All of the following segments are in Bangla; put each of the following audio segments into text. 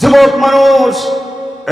যুবক মানুষ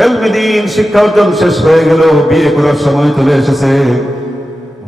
এলমিদিন শিক্ষা অর্জন শেষ হয়ে গেল, বিয়ে করার সময় চলে এসেছে।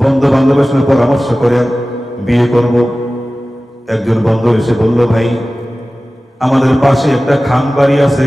বন্ধু বান্ধবের সঙ্গে পরামর্শ করে বিয়ে করব। একজন বন্ধু এসে বলল, ভাই, আমাদের পাশে একটা খান বাড়ি আছে।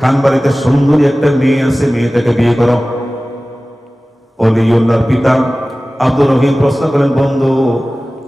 খান বাড়িতে সুন্দরী একটা মেয়ে আছে, মেয়েটাকে বিয়ে করো। অলিউল্লাহর পিতা আব্দুর রহিম প্রশ্ন করেন বন্ধু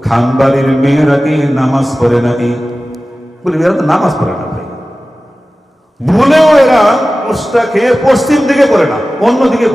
খান বাড়ির মেয়েরা কি নামাজ পড়ে নাকি? বলি এরা তো নামাজ পড়ে না। ভুলেও এরা খেয়ে পশ্চিম দিকে পড়ে না, অন্য দিকে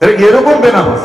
এরা এরকম বেনামাজ?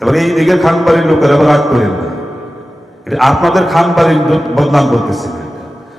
এবার এই দিকের খান বাড়ির লোকেরা রাগ করেন না। এটা আপনাদের বদনাম করতেছি।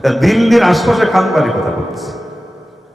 না দিল্লির আশপাশে খান বাড়ির কথা বলতেছে।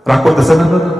রাগ করতেছেন আপনারা?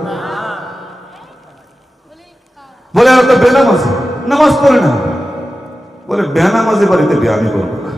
বলে, আর তো বেনামাজি, নামাজ পড়ে না। বলে, বেনামাজি বাড়িতে বিয়ে আমি করব না।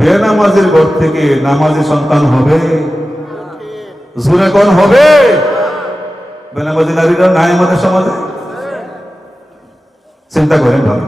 বেনামাজের ঘর থেকে নামাজি সন্তান হবে। জুরে কোন হবে? বেনামাজি নারীরা নাই আমাদের সমাজে? চিন্তা করেন ভালো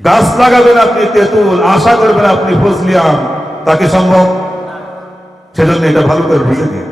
গাছ লাগাবেন আপনি, তেঁতুল, আশা করবেন আপনি ফজলিয়াম তাকে সম্ভব? সেজন্য এটা ভালো করে বুঝে নিয়ে।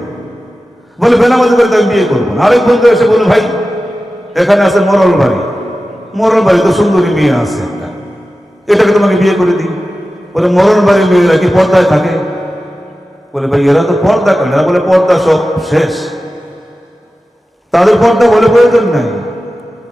বলে বেনামাজি করে আমি বিয়ে করব না। আরেক বন্ধু এসে বলে ভাই, এখানে আছে মরল বাড়ি। মরল বাড়ি তো সুন্দরী মেয়ে আছে এটাকে তোমাকে বিয়ে করে দিই। বলে, মরণ বাড়ির মেয়েরা কি পর্দায় থাকে? বলে, ভাই, এরা তো পর্দা করে বলে, পর্দা সব শেষ। তাদের পর্দা বলে প্রয়োজন নাই।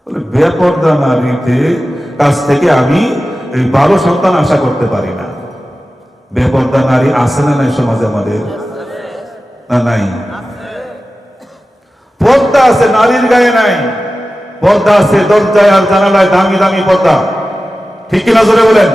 বলে, বেপর্দা নারীতে কাছ থেকে আমি এই বারো সন্তান আশা করতে পারি না। বেপর্দা নারী আছে না নাই সমাজে আমাদের? না, নাই। পর্দা আছে নারীর গায়ে নাই। পর্দা আছে দরজায় আর জানালায় দামি দামি পর্দা। ঠিক কিনা জোরে বলেন?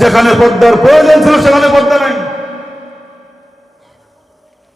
যেখানে পর্দার প্রয়োজন ছিল সেখানে পর্দা নাই।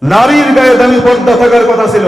নারীর গায়ে দামি পর্দা থাকার কথা ছিল।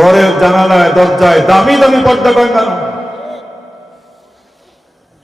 ঘরের জানালায়, দরজায় দামি দামি পর্দা কয় কেন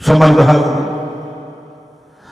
সম্মানিত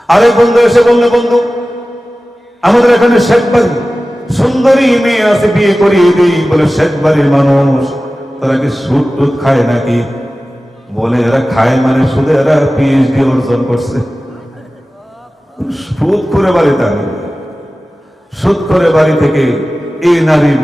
আরেক বন্ধু এসে বললে, বন্ধু, আমাদের এখানে শেখ বাড়ি। সুন্দরী মেয়ে আছে, বিয়ে করিয়ে দিই বলে শেখ বাড়ির মানুষ। তারা কি সুদ টুদ খায় নাকি? বলে, এরা খায় মানে সুদে এরা পিএইচডি অর্জন করছে। সুদ করে বাড়িতে আনি সুদ করে বাড়ি থেকে এই নারীর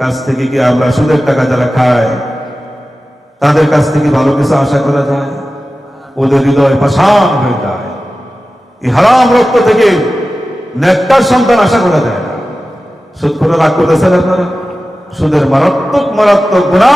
কাছ থেকে কি আমরা সুদের টাকা যারা খায়, তাদের কাছ থেকে ভালো কিছু আশা করা যায়? ওদের হৃদয় পাষাণ হয়ে যায়। এই হারাম রক্ত থেকে নেকটার সন্তান আশা করা যায় না। সুদ করে রাগ করতেছেন আপনারা? সুদের মারাত্মক মারাত্মক গুণা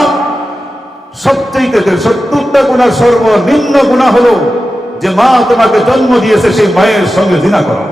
সবচেয়ে সত্তরটা গুণা সর্বনিম্ন গুণা হলো যে মা তোমাকে জন্ম দিয়েছে সেই মায়ের সঙ্গে জিনা করা।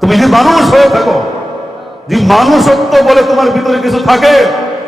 তুমি যদি মানুষ হয়ে থাকো যে মানুষত্ব বলে তোমার ভিতরে কিছু থাকে,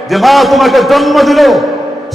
যে মা তোমাকে জন্ম দিল,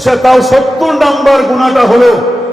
সে তাও সত্তর নাম্বার গুণাটা হলো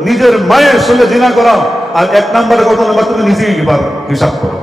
নিজের মায়ের সঙ্গে জিনা করা, আর এক নাম্বার কত নাম্বার তুমি নিজেই এবার হিসাব করো।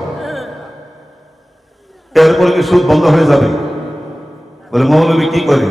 এরপরে কি সুদ বন্ধ হয়ে যাবে? বলে, মৌলবী কি করে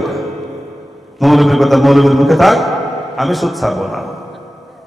মৌলবীর কথা মৌলবীর মুখে থাক, আমি সুদ ছাড়বো না।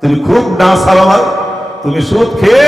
তুমি খুব না সালামার তুমি সুদ খেয়ে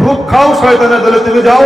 খুব খাও, শয়তানের দলে তুমি যাও।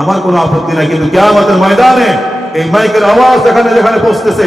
আমার কোনো আপত্তি নাই, কিন্তু কেয়ামতের ময়দানে এই মাইকের আওয়াজ যেখানে যেখানে পৌঁছতেছে,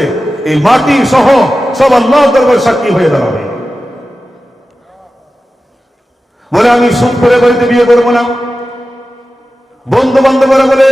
এই মাটি সহ সব আল্লাহ দরবার সাক্ষী হয়ে দাঁড়াবে। বলে আমি সুদ করে বাড়িতে বিয়ে করব না। বন্ধু বান্ধবরা বলে,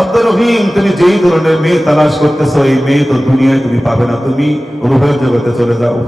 আব্দুর রহিম, তুমি যেই ধরনের মেয়ে তালাশ করতেছো, এই মেয়ে তো দুনিয়ায় তুমি পাবে না। তুমি রূপের জগতে চলে যাও।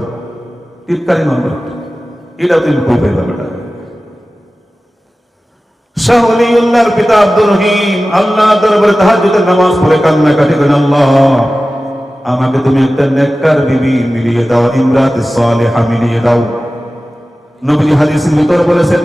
টিপকারি নম্বর এটা তুমি কই পাইবা বেটা শাহ পিতা আব্দুর রহিম আল্লাহ দরবারে তাহাজ্জুদের নামাজ পড়ে কান্নাকাটি করেন, আল্লাহ, আমাকে তুমি একটা নেককার বিবি মিলিয়ে দাও, ইমরাত সালেহা মিলিয়ে দাও। নবী বলেছেন,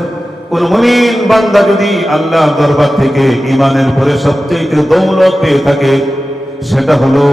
কোন মুমিন বান্দা যদি আল্লাহ দরবার থেকে ইমানের পরে সবচেয়ে দৌলত পেয়ে থাকে, সেটা হলো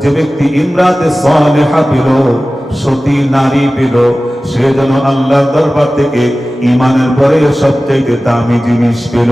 যে ব্যক্তি ইমরাতে সালেহা পেল, সতী নারী পেল সে যেন আল্লাহ দরবার থেকে ইমানের পরে দামি জিনিস পেল।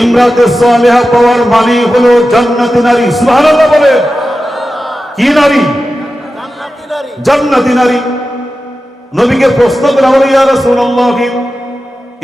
ইমরাতে সালেহা পাওয়ার মানে হলো জান্নাতি নারী সুবহানাল্লাহ বলে কি নারী? জান্নাতি নারী। নবীকে প্রশ্ন করা হলো ইয়া রাসূলুল্লাহ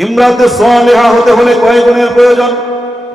ইমরাতে সালেহা হতে হলে কয় গুণের প্রয়োজন?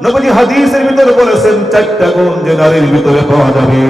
নবীজি হাদিসের ভিতরে বলেছেন চারটা গুণ যে নারীর ভিতরে পাওয়া যাবে।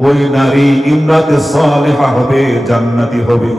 ওই নারী ইমরাতে সালেহা হবে, জান্নাতি হবে।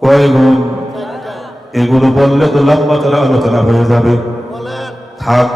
কয় গুণ? এগুলো বললে তো লম্বা চলা আলোচনা হয়ে যাবে। থাক।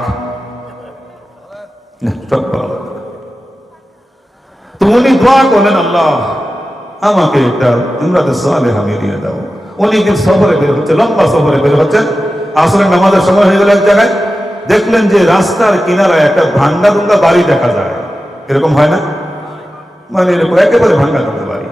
তো উনি দোয়া করলেন, আল্লাহ, আমাকে একটা ইমরাতে সালেহা মিলিয়ে দাও। উনি সফরে বের হচ্ছে? লম্বা সফরে বের হচ্ছেন আসলে নামাজের সময় হয়ে গেল এক জায়গায়। দেখলেন যে রাস্তার কিনারায় একটা ভাঙ্গা দুঙ্গা বাড়ি দেখা যায়। এরকম হয় না? মানে এরকম একেবারে ভাঙ্গা দুঙ্গা বাড়ি।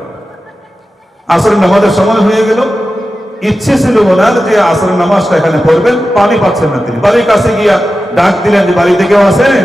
আসলে নামাজের সময় হয়ে গেল। ইচ্ছে ছিল ওনার যে আসরের নামাজটা এখানে পড়বেন, পানি পাচ্ছেন না তিনি। বাড়ির কাছে গিয়া ডাক দিলেন যে, বাড়িতে কেউ আছেন?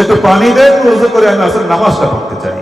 একটু পানি দেন, রোজে করে আমি আসলে নামাজটা পড়তে চাই।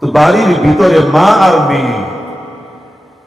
তো বাড়ির ভিতরে মা আর মেয়ে,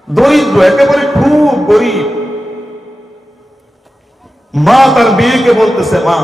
দরিদ্র, একেবারে খুব গরিব। মা তার মেয়েকে বলতেছে, মা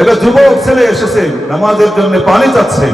একটা যুবক ছেলে এসেছে, নামাজের জন্য পানি চাচ্ছে।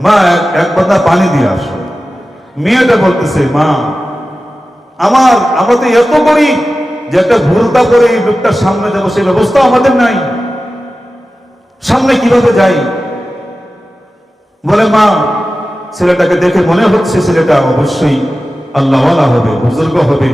মা, এক- বাদা পানি দিয়ে আসো। মেয়েটা বলতেছে, মা, আমার, আমরা তো এত গরিব যে একটা ভুলতা করে এই লোকটার সামনে যাব সেই ব্যবস্থা আমাদের নাই। সামনে কীভাবে যাই? বলে, মা, ছেলেটাকে দেখে মনে হচ্ছে ছেলেটা অবশ্যই আল্লাহওয়ালা হবে, বুজুর্গ হবে।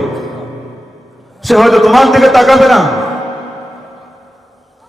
সে হয়তো তোমার দিকে তাকাবে না।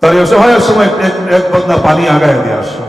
তার অসহায়ের সময় এক- বদনা পানি আগায় দিয়ে আসো।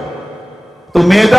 তো মেয়েটা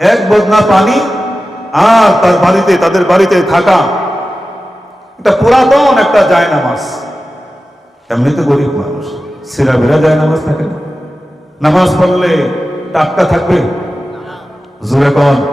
এক বদনা পানি আর তার বাড়িতে তাদের বাড়িতে থাকা। একটা পুরাতন একটা যায় নামাজ এমনিতে গরিব মানুষ। সিরা বেরা যায় নামাজ থাকে না। নামাজ পড়লে টাটকা থাকবে? জোরে কন।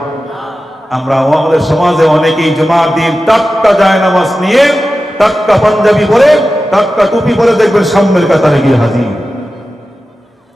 আমরা আমাদের সমাজে অনেকেই জমার দিন টাটকা যায় নামাজ নিয়ে টাটকা পাঞ্জাবি পরে টাটকা টুপি পরে দেখবেন সামনের কাতারে গিয়ে হাজির।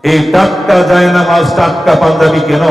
এই টাটকা যায় নামাজ টাটকা পাঞ্জাবি কেন?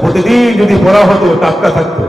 প্রতিদিন যদি পড়া হতো টাটকা থাকতো।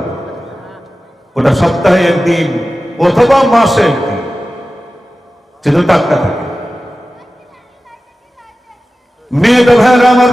ওটা সপ্তাহে একদিন অথবা মাসে একদিন। সেটা টাটকা থাকে। মেয়েটা, ভাইয়েরা আমার,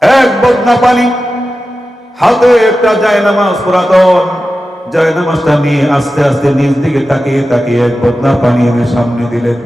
এক বদনা পানি। হাতে একটা যায় নামাজ পুরাতন। যায় নামাজটা নিয়ে আস্তে আস্তে নিজ দিকে তাকিয়ে তাকিয়ে এক বদনা পানি এনে সামনে দিলেন।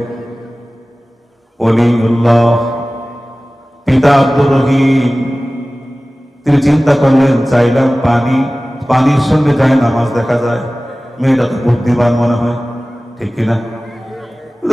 অলিউল্লাহ পিতা আব্দুর রহিম, তিনি চিন্তা করলেন, চাইলাম পানি, পানির সঙ্গে যায় নামাজ দেখা যায়। মেয়েটা তো বুদ্ধিমান মনে হয়, ঠিক কিনা?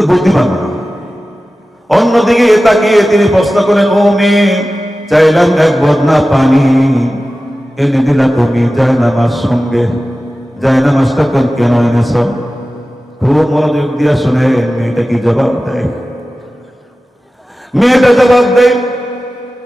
বুদ্ধিমান মনে হয়। অন্যদিকে তাকিয়ে তিনি প্রশ্ন করেন ও মেয়ে, চাইলাম এক বদনা পানি এনে দিলা তুমি যায় নামাজ সঙ্গে। যায় নামাজটা কেন- এনেছ খুব মনোযোগ দিয়া শুনে মেয়েটা কি জবাব দেয়? মেয়েটা জবাব দেয়,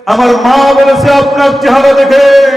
আমার মা বলেছে আপনার চেহারা দেখে।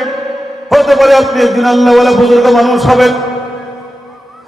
হতে পারে আপনি একদিন আল্লাহওয়ালা বুজুর্গ মানুষ হবেন।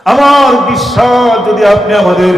আমার বিশ্বাস, যদি আপনি আমাদের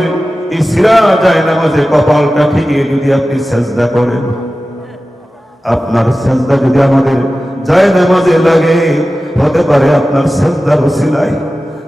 এই সিরা যায় নামাজে কপালটা ঠিকিয়ে যদি আপনি সেজদা করেন। আপনার সেজদা যদি আমাদের যায় নামাজে লাগে হতে পারে আপনার সেজদার উসিলায়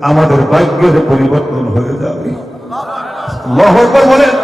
আমাদের ভাগ্যের পরিবর্তন হয়ে যাবে। বলেন।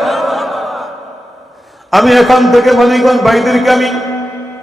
আমি এখান থেকে মানিকগঞ্জ ভাইদেরকে আমি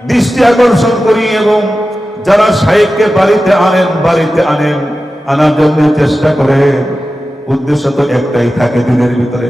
দৃষ্টি আকর্ষণ করি এবং যারা সাহেবকে বাড়িতে আনেন বাড়িতে আনেন, আনার জন্য চেষ্টা করে উদ্দেশ্য তো একটাই, থাকে দিনের ভিতরে।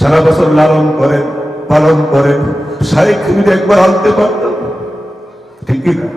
সারা বছর লালন করেন, পালন করেন। সাহেব একবার আনতে পারতাম ঠিক না?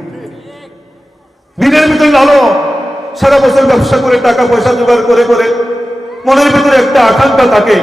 লালন সারা বছর ব্যবসা করে, টাকা পয়সা জোগাড় করে করে। মনের ভিতরে একটা আকাঙ্ক্ষা থাকে,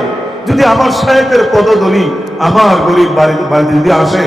যদি আমার সাহেবের পদদলি আমার গরিব বাড়িতে বাড়িতে যদি আসে,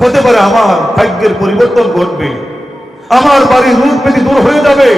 হতে পারে আমার ভাগ্যের পরিবর্তন ঘটবে। আমার বাড়ির রূপ পেতি দূর হয়ে যাবে,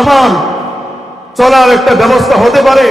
আমার চলার একটা ব্যবস্থা হতে পারে,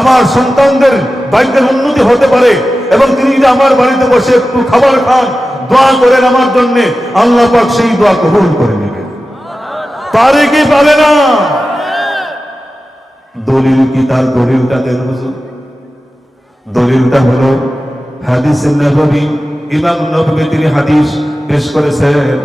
আমার সন্তানদের ভাগ্যের উন্নতি হতে পারে, এবং তিনি যদি আমার বাড়িতে বসে একটু খাবার খান, দোয়া করেন আমার জন্য, আল্লাহ পাক সেই দোয়া কবুল করে নেবেন পারে কি পারে না? দলিল কি তার দলিলটা দেন হুজুর? দলিলটা হলো হাদিস নববী ইমাম নববী তিনি হাদিস পেশ করেছেন।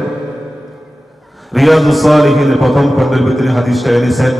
রিয়াজুস সালিহিনের প্রথম খণ্ডের ভিতরে হাদিসটা এনেছেন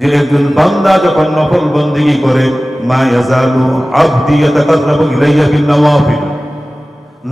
যে একজন বান্দা যখন নফল বন্দিগি করে, মা ইয়াজালু আবদি ইয়াতাকাররাবু ইলাইয়া বিন নওয়াফিল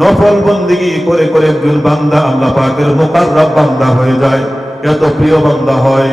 নফল বন্দিগি করে করে একজন বান্দা, আল্লাহ পাকের মুকাররাব বান্দা হয়ে যায়। এত প্রিয় বান্দা হয়।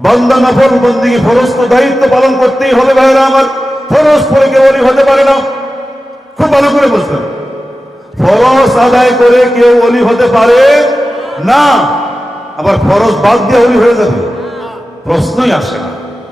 বান্দা নফল বন্দি ফরজ তো দায়িত্ব পালন করতেই হবে ভাইরা আমার। ফরজ পরে কেউ অলি হতে পারে না। খুব ভালো করে বুঝবেন ফরজ আদায় করে কেউ অলি হতে পারে না। আবার ফরজ বাদ দিয়ে অলি হয়ে যাবে। প্রশ্নই আসে না।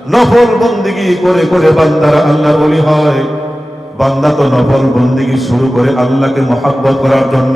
নফল বন্দিগি করে করে বান্দারা আল্লাহর ওলি হয়। বান্দা তো নফল বন্দিগি শুরু করে আল্লাহকে মহাব্বত করার জন্য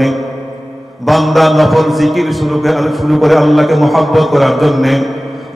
বান্দা নফল জিকির শুরু শুরু করে আল্লাহকে মহাব্বত করার জন্য,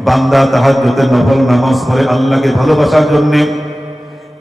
বান্দা তাহাজ্জুদে নফল নামাজ পড়ে আল্লাহকে ভালোবাসার জন্য,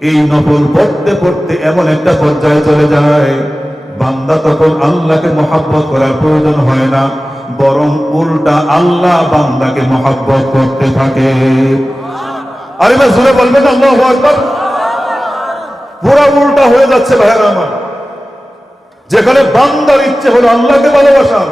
এই নফল পড়তে পড়তে এমন একটা পর্যায়ে চলে যায়। বান্দা তখন আল্লাহকে মহাব্বত করার প্রয়োজন হয় না, বরং উল্টা আল্লাহ বান্দাকে মহাব্বত করতে থাকে। আরে ভাই, জোরে বলবেন আল্লাহ পুরা উল্টা হয়ে যাচ্ছে ভাইয়ের আমার। যেখানে বান্দার ইচ্ছে হলো আল্লাহকে ভালোবাসার,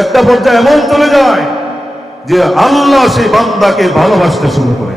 একটা পর্যায়ে এমন চলে যায় যে আল্লাহ সেই বান্দাকে ভালোবাসতে শুরু করে।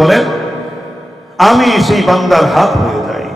বলেন, আমি সেই বান্দার হাত হয়ে যাই,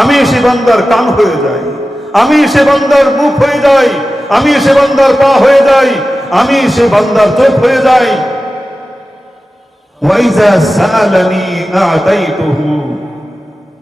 আমি সে বান্দার কান হয়ে যাই, আমি সে বান্দার মুখ হয়ে যাই, আমি সে বান্দার পা হয়ে যাই, আমি সে বান্দার চোখ হয়ে যাই।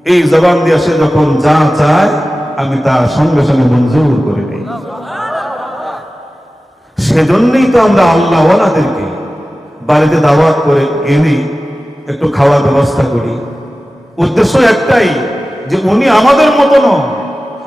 এই জবান দিয়ে সে যখন যা চায়, আমি তা সঙ্গে সঙ্গে মঞ্জুর করে সেজন্যই তো আমরা আল্লাহ বাড়িতে দাওয়াত করে এনে একটু খাওয়ার ব্যবস্থা করি। উদ্দেশ্য একটাই যে উনি আমাদের মতো নন।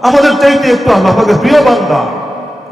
আমাদের চাইতে একটু আল্লাহ পাকের প্রিয় বান্দা।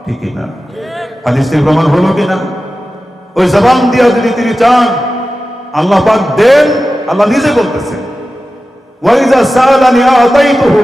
ঠিকই না? হাদিসের প্রমাণ হলো কিনা? ওই জবান দিয়া যদি তিনি চান আল্লাহ পাক দেন, আল্লাহ নিজে বলতেছেন। ওয়াইজা সালানি আতাইতুহু,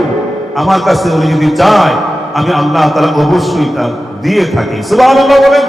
আমার কাছে উনি যদি চায়, আমি আল্লাহ তাআলা অবশ্যই তার দিয়ে থাকি। সুবহানাল্লাহ বলেন।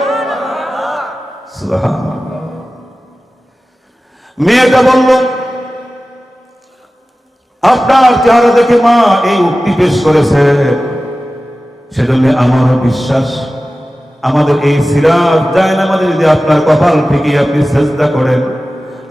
সুবহানাল্লাহ। মেয়েটা বলল, আপনার চেহারা দেখে মা এই উক্তি পেশ করেছে। সেজন্য আমারও বিশ্বাস। আমাদের এই সিরাজ যায় না আমাদের যদি আপনার কপাল থেকে আপনি সেজদা করেন।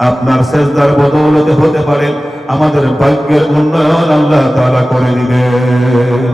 আপনার সেজদার বদৌলতে হতে পারে, আমাদের ভাগ্যের উন্নয়ন আল্লাহ তাআলা করে দিবেন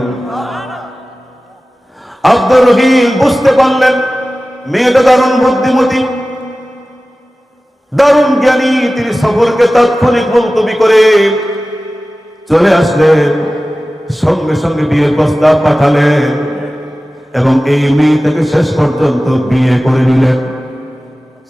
আব্দুর রহিম বুঝতে পারলেন, মেয়েটা দারুণ বুদ্ধিমতী, দারুণ জ্ঞানী, তিনি সফরকে তাৎক্ষণিক মুলতবি করে চলে আসলেন, সঙ্গে সঙ্গে বিয়ের প্রস্তাব পাঠালেন এবং এই মেয়েটাকে শেষ পর্যন্ত বিয়ে করে নিলেন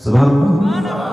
সুবহানাল্লাহ।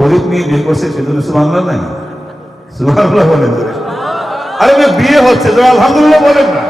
গরিব মেয়ে বিয়ে করছে সেজন্য সুবহানাল্লাহ নাই সুবহানাল্লাহ বলেন আরে বিয়ে হচ্ছে আলহামদুলিল্লাহ বলেন না।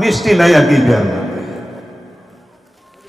মিষ্টি নাই আর কি বিয়ার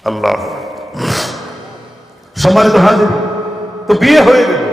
আল্লাহ। সম্মানিত হাজির তো বিয়ে হয়ে গেল।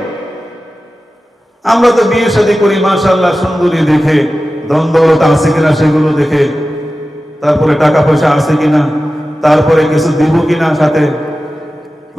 আমরা তো বিয়ে শাদী করি মাশাআল্লাহ সুন্দরী দেখে দ্বন্দ্বতা আছে কিনা সেগুলো দেখে তারপরে টাকা পয়সা আছে কিনা তারপরে কিছু দিব কিনা সাথে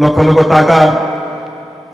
লক্ষ লক্ষ টাকা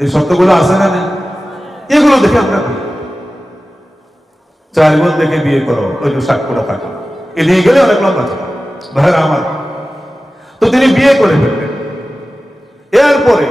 এই সত্যগুলো আছে না না এগুলো দেখে আমরা। চার বোন দেখে বিয়ে করো, ওই যে সাক্ষ্যটা থাকা। এদিকে গেলে অনেক লম্বা চলা। ভাইরা আমার। তো তিনি বিয়ে করে ফেললেন। এরপরে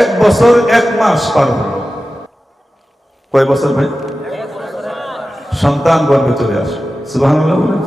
এক বছর, এক মাস পার হলো। কয় বছর ভাই? সন্তান গর্ভে চলে আসে সুবহানাল্লাহ বলেন।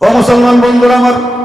ও মুসলমান বন্ধুরা আমার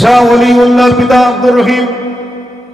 শাহ ওলিউল্লাহর পিতা আব্দুর রহিম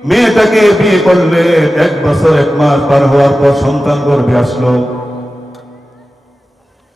মেয়েটাকে বিয়ে করলে এক বছর, এক মাস পার হওয়ার পর সন্তান গর্ভে আসলো।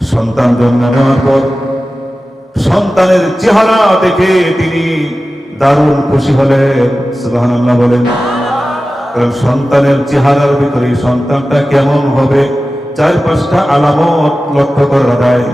সন্তান জন্ম নেওয়ার পর সন্তানের চেহারা দেখে তিনি দারুণ খুশি হলেন, সুবহানাল্লাহ বলেন। সন্তানের চেহারার ভিতরে সন্তানটা কেমন হবে চার পাঁচটা আলামত লক্ষ্য করা যায়।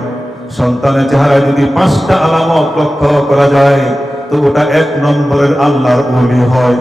সন্তানের চেহারায় যদি পাঁচটা আলামত লক্ষ্য করা যায় তো ওটা এক নম্বরের আল্লাহর হয়।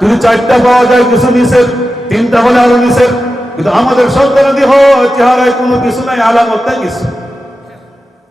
যদি চারটা পাওয়া যায় কিছু নিষেধ, তিনটা হলে আরও নিষেধ। কিন্তু আমাদের সন্তানাদি হয় চেহারায় কোনো কিছু নাই আলামত কিছু।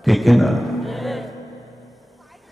ঠিক না?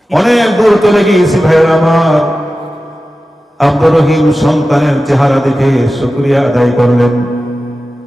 অনেক দূর চলে গিয়েছি ভাইয়ের আমার। আব্দুর রহিম সন্তানের চেহারা দেখে শুক্রিয়া আদায় করলেন।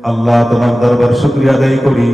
আল্লাহ তোমার দরবার শুক্রিয়া আদায় করি।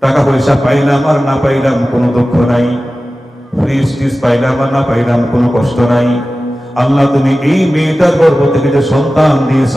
টাকা পয়সা পাইলাম আর না পাইলাম কোনো দুঃখ নাই। ফ্রিজ কোনো কষ্ট নাই। আল্লাহ, তুমি এই মেয়েটার থেকে যে সন্তান দিয়েছ,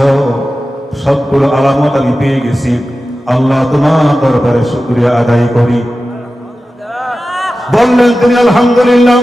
সবগুলো আলামত আমি পেয়ে গেছি। আল্লাহ তোমার দরবারে শুক্রিয়া আদায় করি। বললেন তিনি, আলহামদুলিল্লাহ।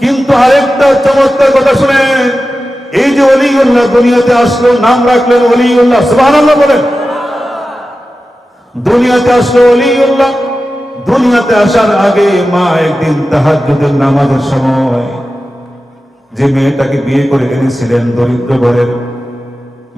কিন্তু আরেকটা চমৎকার কথা শুনে, এই যে অলিউল্লাহ দুনিয়াতে আসলো, নাম রাখলেন অলিউল্লাহ। সুবহানাল্লাহ বলেন। দুনিয়াতে আসলো অলিউল্লাহ। দুনিয়াতে আসার আগে মা একদিন তাহাজ্জুদের নামাজের সময় যে মেয়েটাকে বিয়ে করে এনেছিলেন, দরিদ্র ঘরের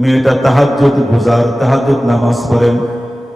মেয়েটা তাহাজ্জুদ গুজার, তাহাজ্জুদ নামাজ পড়েন।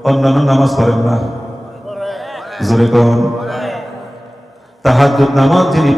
অন্যান্য নামাজ পড়েন না? জোরে কোন। তাহাজ্জুদ নামাজ যিনি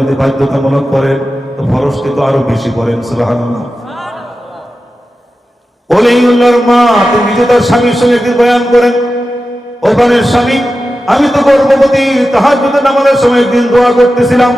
যদি বাধ্যতামূলক করেন তো ফরজকে তো আরও বেশি সুবহানাল্লাহ। অলিউল্লাহর মা নিজে তার স্বামীর সঙ্গে একদিন বয়ান করেন ওখানের স্বামী, আমি তো গর্ভবতী তাহাজ্জুদের নামাজের সময় একদিন দোয়া করতেছিলাম।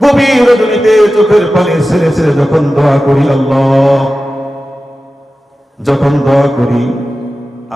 গভীর চোখের পানি ছেড়ে ছেড়ে যখন দোয়া করি, আল্লাহ, যখন দোয়া করি,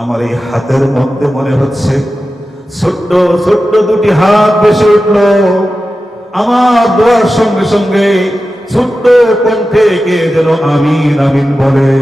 আমার এই হাতের মধ্যে মনে হচ্ছে, ছোট্ট ছোট্ট দুটি হাত বেশি উঠল। আমার দোয়ার সঙ্গে সঙ্গে ছোট্ট কণ্ঠে কে যেন আমিন আমিন বলে।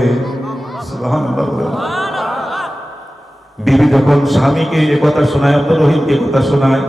বিবি যখন স্বামীকে এ কথা শোনায়, আব্দুর রহিমকে কথা শোনায়,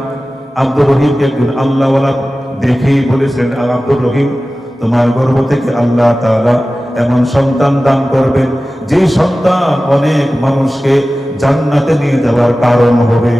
আব্দুর রহিমকে একদিন আল্লাহওয়ালা দেখেই বলেছেন, "আর আব্দুর রহিম, তোমার গর্ভ থেকে আল্লাহ তাআলা এমন সন্তান দান করবেন যে সন্তান অনেক মানুষকে জান্নাতে নিয়ে যাওয়ার কারণ হবে।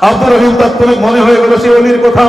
আব্দুর রহিম তাৎক্ষণিক মনে হয়ে গেল সে অলির কথা।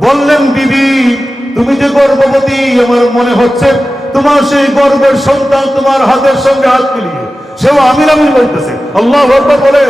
বললেন, বিবি, তুমি যে গর্ভবতী, আমার মনে হচ্ছে তোমার সেই গর্বের সন্তান তোমার হাতের সঙ্গে হাত মিলিয়ে সেও আমির আমির বলতেছে। আল্লাহ আকবার বলে।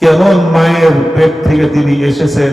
কেমন মায়ের পেট থেকে তিনি এসেছেন?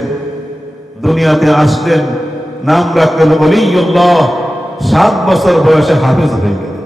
দুনিয়াতে আসলেন, নাম রাখলেন বলিউল্লাহ সাত বছর বয়সে হাফেজ হয়ে গেলেন।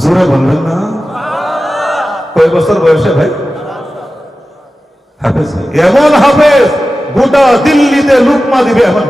জোরে বললেন না? কয় বছর বয়সে ভাই? হাফেজ এমন হাফেজ, গোটা দিল্লিতে লুকমা দিবে এমন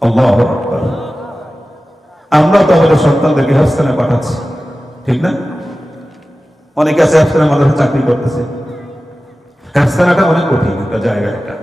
আল্লাহু। আমরা তো আমাদের সন্তানদেরকে হাসখানে পাঠাচ্ছি, ঠিক না? অনেকে আছে হাসখানে মাদ্রাসা চাকরি করতেছে। হাসখানাটা অনেক কঠিন একটা জায়গা একটা।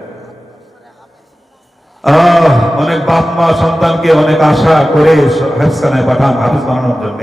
অনেক বাপ মা সন্তানকে অনেক আশা করে হাসখানায় পাঠান হাফিজ বানানোর জন্য।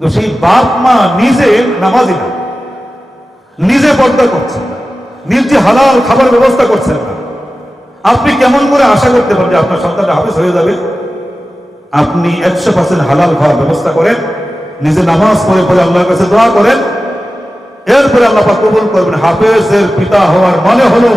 তো সেই বাপ মা নিজে নামাজি না। নিজে পর্দা করছেন না। নিজে হালাল খাবার ব্যবস্থা করছেন না। আপনি কেমন করে আশা করতে পারেন যে আপনার সন্তানটা হাফিজ হয়ে যাবে? আপনি একশো পার্সেন্ট হালাল খাওয়ার ব্যবস্থা করেন, নিজে নামাজ পড়ে পড়ে আল্লাহর কাছে দোয়া করেন, এরপরে আল্লাহ কবুল করবেন। হাফেজের পিতা হওয়ার মানে হলো,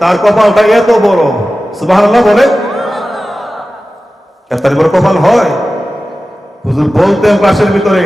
তার কপালটা এত বড়। সুবহানাল্লাহ বলে। এত বড় কপাল হয়। বলতেন ক্লাসের ভিতরে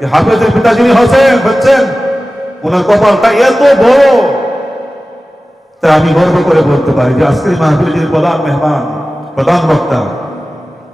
যে হাফেজের পিতা যিনি হচ্ছেন হচ্ছেন, ওনার কপালটা এত বড়। তা আমি গর্ব করে বলতে পারি যে আজকের মাহফিলে যিনি প্রধান মেহমান, প্রধান বক্তা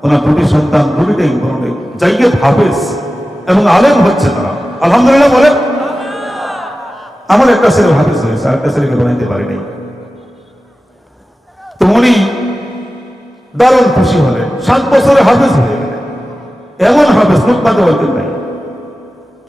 ওনার দুটি সন্তান, দুটিতেই বলবে জাইয়ে হাফেজ এবং আলেম হচ্ছে তারা। আলহামদুলিল্লাহ বলে আমার একটা ছেলে হাফেজ হয়েছে আর একটা ছেলেকে বানাইতে পারিনি তো উনি দারুণ খুশি হলেন সাত বছরে হাফেজ হয়ে গেলেন। এমন হাফেজ লুকমাতে হইতে নাই।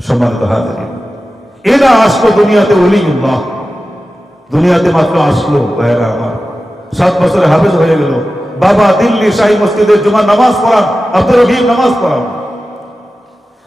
সম্মানিত হাজার। এরা আসলো দুনিয়াতে অলিউল্লাহ। দুনিয়াতে মাত্র আসলো ভাইয়েরা আমার। সাত বছরে হাফেজ হয়ে গেল। বাবা দিল্লি শাহী মসজিদে জুমার নামাজ পড়ান আব্দুর রহিম নামাজ পড়ান।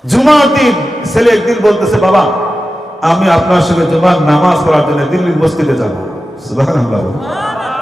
জুমার দিন ছেলে একদিন বলতেছে, বাবা, আমি আপনার সঙ্গে জুমার নামাজ পড়ার জন্য দিল্লির মসজিদে যাব।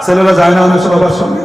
ছেলেরা যায় না অনেক বাবার সঙ্গে?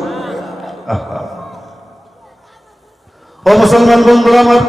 ও মুসলমান বন্ধুরা আমার,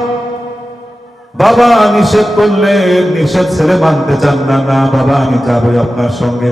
বাবা নিষেধ করলে নিষেধ ছেড়ে মানতে চান না না, বাবা, আমি যাব আপনার সঙ্গে।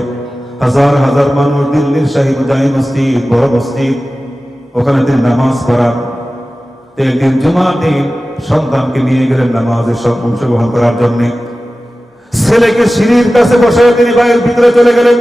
হাজার হাজার মানুষ দিল্লির শাহী মুজাহি মসজিদ, বড় মসজিদ। ওখানে তিনি নামাজ পড়ান। তো একদিন জুমার দিন সন্তানকে নিয়ে গেলেন নামাজের সব অংশগ্রহণ করার জন্য। ছেলেকে সিঁড়ির কাছে বসে তিনি বাইরের ভিতরে চলে গেলেন।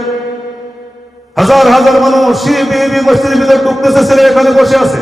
হাজার হাজার মানুষ মসজিদের ভিতরে ঢুকতেছে, ছেলে এখানে বসে আছে।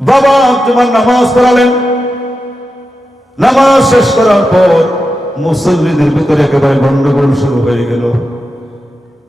বাবা তোমার নামাজ পড়ালেন। নামাজ শেষ করার পর মুসল্লিদের ভিতরে একেবারে গন্ডগোল শুরু হয়ে গেল।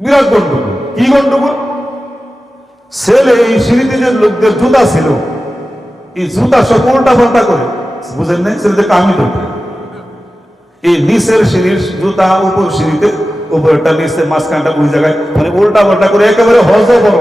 বিরাট গন্ডগোল। কি গন্ডগোল? ছেলে এই সিঁড়িতে যে লোকদের জুতা ছিল, এই জুতা সব উল্টা পাল্টা করে, বুঝেন নাই? ছেলেদের কামি ঢোকে এই নিচের সিঁড়ির জুতা, উপর সিঁড়িতে উপরটা নিচে মাঝখানটা ওই জায়গায় মানে উল্টা পাল্টা করে একেবারে হজ বড়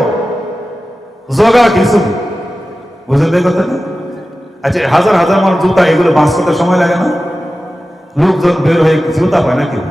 জগা কিছু বুঝলেন এই কথাটা? আচ্ছা হাজার হাজার মানুষ জুতা, এগুলো বাঁচ করতে সময় লাগে না? লোকজন বের হয়ে জুতা পায় না কেউ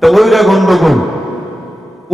তো ওইটা গন্ডগোল।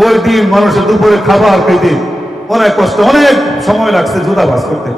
ওই দিন মানুষের দুপুরে খাবার খেতে অনেক কষ্ট, অনেক সময় লাগছে জুতা বাস করতে।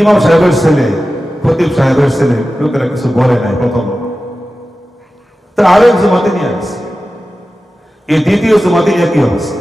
ইমাম সাহেবের ছেলে, খতিব সাহেবের ছেলে, লোকেরা কিছু বলে নাই প্রথম। তো আরও এক জমাতে নিয়ে আসছে। এই দ্বিতীয় জমাতে একই অবস্থা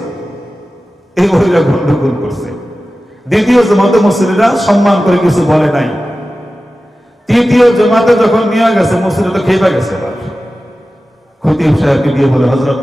এই মহিলা গন্ডগোল করছে। দ্বিতীয় জমাতে মুসলিরা সম্মান করে কিছু বলে নাই। তৃতীয় জমাতে যখন নিয়ে গেছে মুসলিরা তো খেয়ে গেছে খতিব সাহেবকে গিয়ে বলে হজরত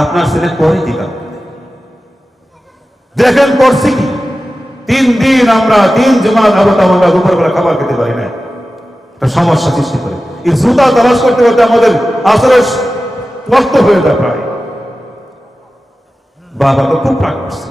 আপনার ছেলে পরে টিকা দেখেন করছি কি? তিন দিন আমরা, তিন জমাত আবত আমরা দুপুরবেলা খাবার খেতে পারি না একটা সমস্যা সৃষ্টি করে। এই জুতা তালাশ করতে করতে আমাদের আসলে নষ্ট হয়ে যায় প্রায়। বাবা তো খুব রাগ করছে।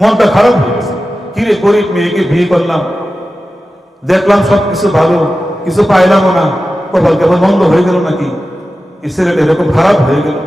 মনটা খারাপ হয়ে গেছে। কিরে গরিব মেয়েকে বিয়ে করলাম। দেখলাম সবকিছু ভালো, কিছু পাইলামও না। কপাল কেবল মন্দ হয়ে গেল নাকি? ছেলেটা এরকম খারাপ হয়ে গেল।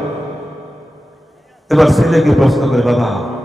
এবার ছেলেকে প্রশ্ন করে, বাবা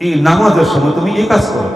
এই নামাজের সময় তুমি এই কাজ করো।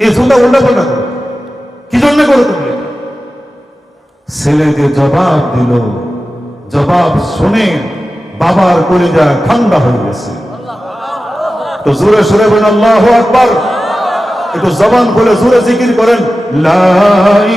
এই জুতা উল্টা পাল্টা করো। কি জন্য করো তুমি? ছেলে যে জবাব দিল, জবাব শুনে বাবার কলিজা ঠান্ডা হয়ে গেছে। তো জোরে সরে বলেন, আল্লাহ আকবার। একটু জবান খুলে জোরে জিকির করেন লা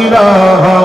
ইলাহা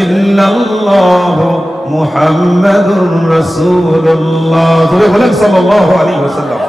ইল্লাল্লাহ। মুহাম্মাদুর রাসূলুল্লাহ। জোরে বলেন সাল্লাল্লাহু আলাইহি ওয়াসাল্লাম।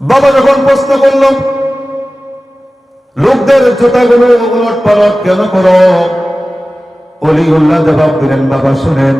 বাবা যখন প্রশ্ন করল, লোকদের জুতাগুলো উলট পালট কেন করো? অলিউল্লাহ জবাব দিলেন, বাবা, শুনেন,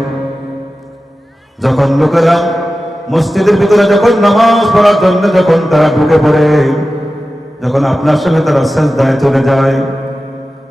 যখন লোকেরা মসজিদের ভিতরে যখন নামাজ পড়ার জন্য যখন তারা ঢুকে পড়ে, যখন আপনার সঙ্গে তারা সেজদায় চলে যায়,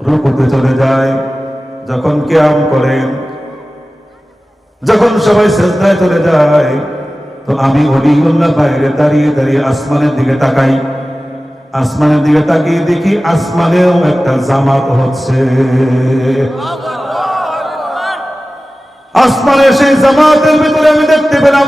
রুকুতে চলে যায় যখন কেয়াম করেন, যখন সবাই সেজদায় চলে যায়, তো আমি অলিউল্লাহ বাইরে দাঁড়িয়ে দাঁড়িয়ে আসমানের দিকে তাকাই। আসমানের দিকে তাকিয়ে দেখি আসমানেও একটা জামাত হচ্ছে। আসমানের সেই জামাতের ভিতরে আমি দেখতে পেলাম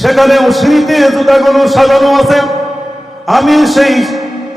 সেখানেও সিঁড়িতে জুতাগুলো সাজানো আছে। আমি সেই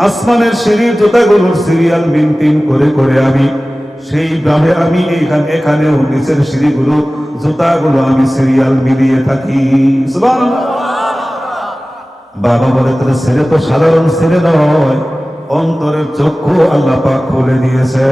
আসমানের সিঁড়ির জুতাগুলোর সিরিয়াল মেনটেন করে করে আমি সেইভাবে আমি এইখানে এখানেও নিচের সিঁড়িগুলো, জুতাগুলো আমি সিরিয়াল মিলিয়ে থাকি। বাবা বলে, তোর ছেলে তো সাধারণ ছেলে নয়, অন্তরের চক্ষু আল্লাহ পাক খুলে দিয়েছে।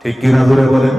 ঠিক কিনা ধরে বলেন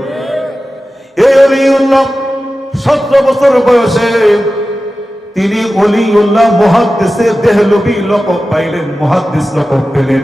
সতেরো বছর বয়সে তিনি অলিউল্লাহ মহাদ্দেশে দেহলবি লকব পাইলেন মহাদ্দেশ লকব পেলেন।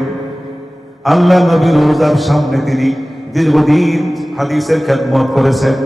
আল্লাহ নবীর রোজার সামনে তিনি দীর্ঘদিন হাদিসের খেদমত করেছেন।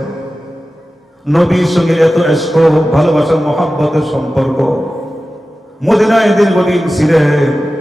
নবীর সঙ্গে এত এসক ভালোবাসা, মহাব্বতের সম্পর্ক। মদিনায় দীর্ঘদিন ছিলেন।